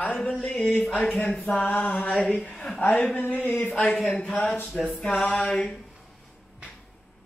I believe I can fly. I believe I can touch the sky.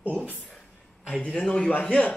Oops, I didn't know you are here.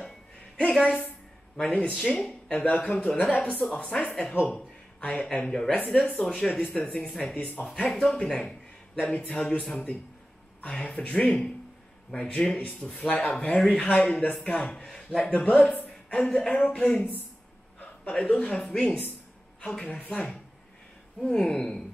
Hey guys, my name is Shin and welcome to another episode of Science at Home. I am your resident social distancing scientist of Tech Penang. Let me tell you something. I have a dream. My dream is to fly up very high in the sky, like the birds and the aeroplanes. But I don't have wings. How can I fly? Hmm,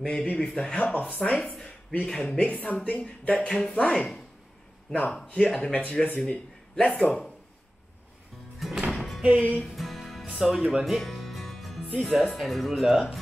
maybe with the help of science, we can make something that can fly. Now, here are the materials you need. Let's go! Hey, so you will need scissors and a ruler,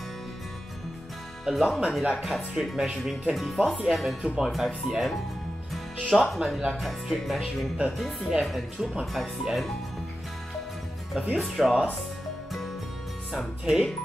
a long manila cut strip measuring 24 cm and 2.5 cm, short manila cut strip measuring 13 cm and 2.5 cm, a few straws, some tape,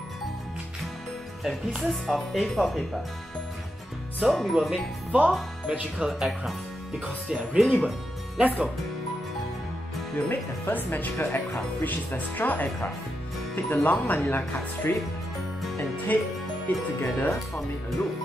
and pieces of A4 paper. So we will make 4 magical aircraft because they are really good. Let's go! We'll make the first magical aircraft which is the straw aircraft. Take the long manila cut strip and tape it together forming a loop.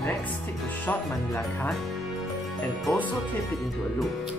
Next, take the short manila cut and also tape it into a loop.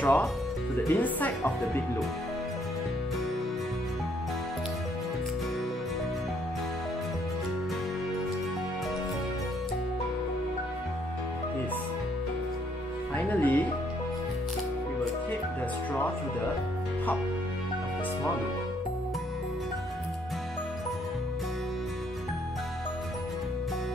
Straw to the inside of the big loop.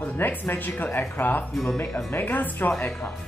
For the next magical aircraft, we will make a mega straw aircraft.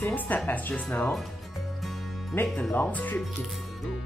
Same step as just now. Make the long strip into a loop.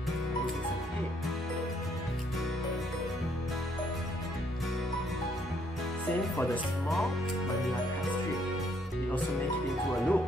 Same for the small manila cut strip. We also make it into a loop.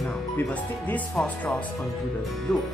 Now, we will stick these four straws onto the loop.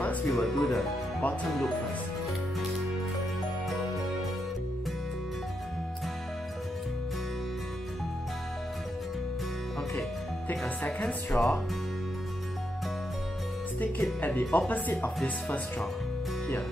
First, we will do the bottom loop first. Okay, take a second straw, stick it at the opposite of this first straw, here.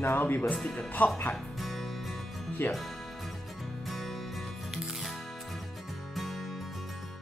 Now we will stick the top part here.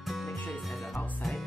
Make sure it's at the outside.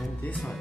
And this one.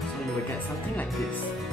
So you will get something like this.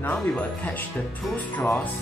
Now we will attach the two straws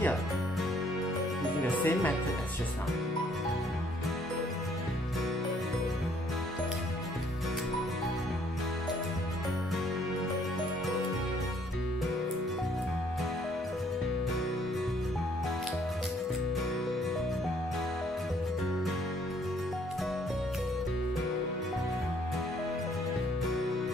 here using the same method as just now.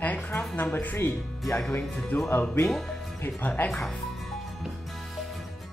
Aircraft number three, we are going to do a wing paper aircraft.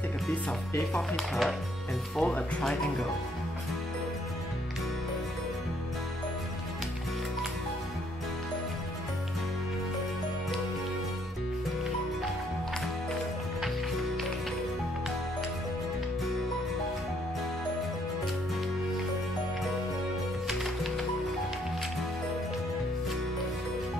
Take a piece of A4 paper and fold a triangle.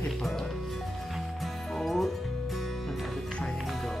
Paper, fold another triangle.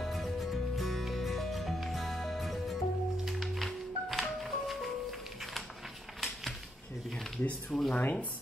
Okay, we have these two lines.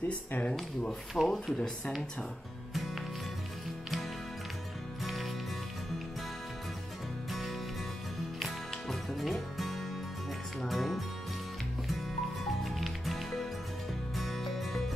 This end you will fold to the center.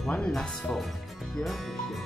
One last fold. Here to here.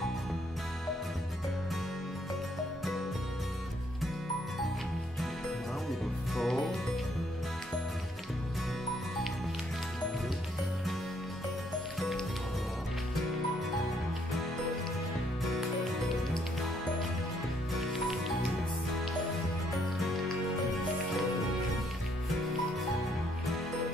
Now we will fold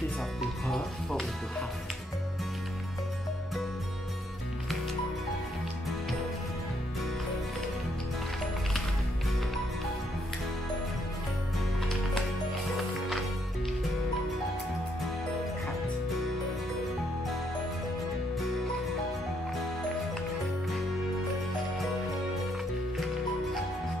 Next, this piece of paper fold into half.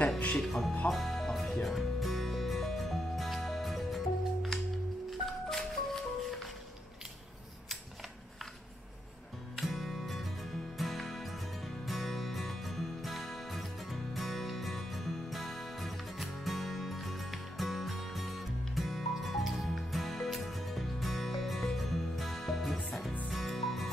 We shit on top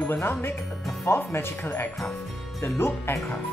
We will now make the fourth magical aircraft, the loop aircraft.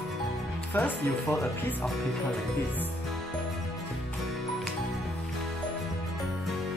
First, you fold a piece of paper like this.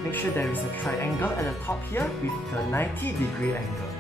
Make sure there is a triangle at the top here with the 90 degree angle.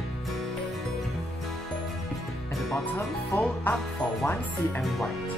At the bottom, fold up for 1 cm wide.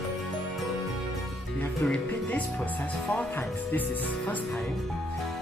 You have to repeat this process 4 times. This is first time.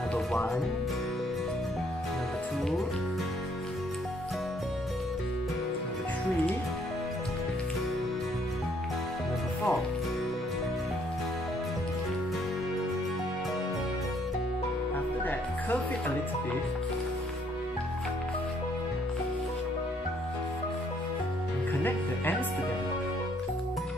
Number 1, number 2, connect the ends together.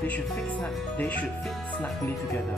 They should fit they should fit snugly together.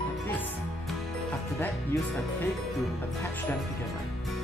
Like this. After that, use a tape to attach them together.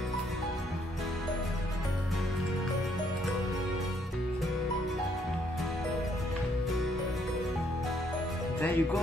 There you go.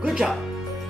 Good job!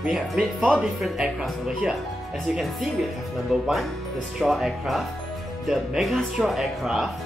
We have made four different aircrafts over here. As you can see, we have number one, the straw aircraft, the mega straw aircraft,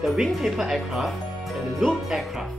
the wing paper aircraft, and the loop aircraft.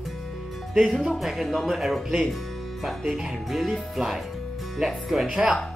They don't look like a normal aeroplane, but they can really fly. Let's go and try out.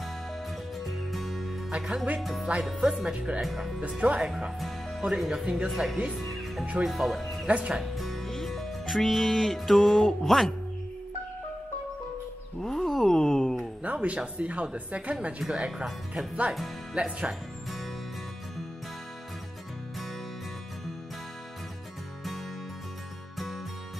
I can't wait to fly the first magical aircraft, the straw aircraft. Hold it in your fingers like this and throw it forward. Let's try. Three, two, one. Ooh. Now we shall see how the second magical aircraft can fly. Let's try.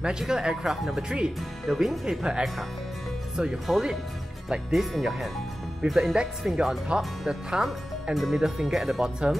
Magical aircraft number 3, the wing paper aircraft. So you hold it like this in your hand, with the index finger on top, the thumb and the middle finger at the bottom.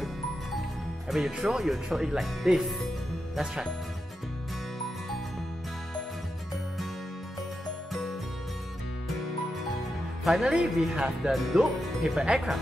And when you throw, you throw it like this. Let's try. Finally, we have the loop paper aircraft.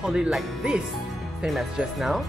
Hold it like this, same as just now.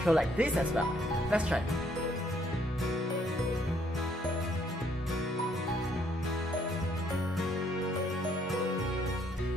Throw like this as well. Let's try.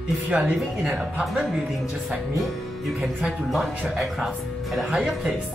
If you are living in an apartment building just like me, you can try to launch your aircraft at a higher place.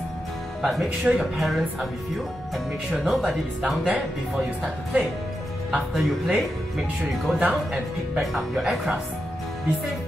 But make sure your parents are with you and make sure nobody is down there before you start to play. After you play, make sure you go down and pick back up your aircraft. Be safe!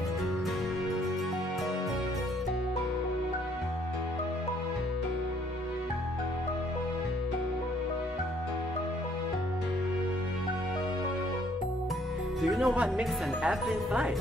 Do you know what makes an airplane fly?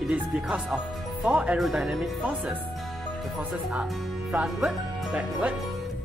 It is because of four aerodynamic forces. The forces are frontward, backward,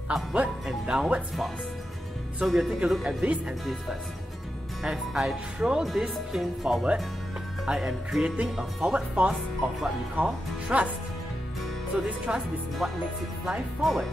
upward, and downwards force. So we'll take a look at this and this first. As I throw this pin forward, I am creating a forward force of what we call thrust. So this thrust is what makes it fly forward.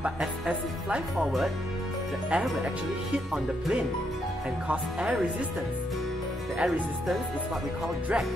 But as, as it fly forward, the air will actually hit on the plane and cause air resistance. The air resistance is what we call drag.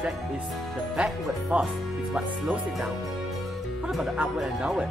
Drag is the backward force, it's what slows it down. What about the upward and downward?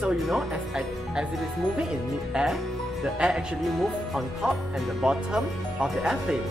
So you know, as, as it is moving in mid-air, the air actually moves on top and the bottom of the airplane.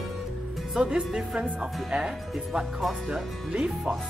So this difference of the air is what causes the lift force.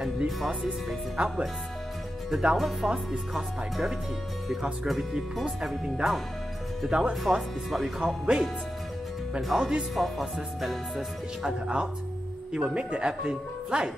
And lift force is facing upwards. The downward force is caused by gravity, because gravity pulls everything down. The downward force is what we call weight, when all these four forces balances each other out, it will make the airplane fly.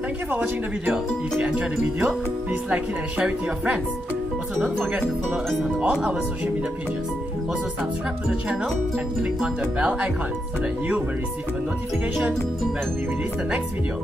Thank you for watching the video. If you enjoyed the video, please like it and share it to your friends. Also don't forget to follow us on all our social media pages. Also subscribe to the channel and click on the bell icon so that you will receive a notification when we release the next video.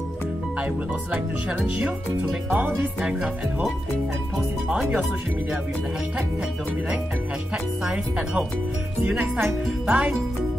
I would also like to challenge you to make all these aircraft at home and post it on your social media with the hashtag TechDomePenang and hashtag Science at Home. See you next time. Bye!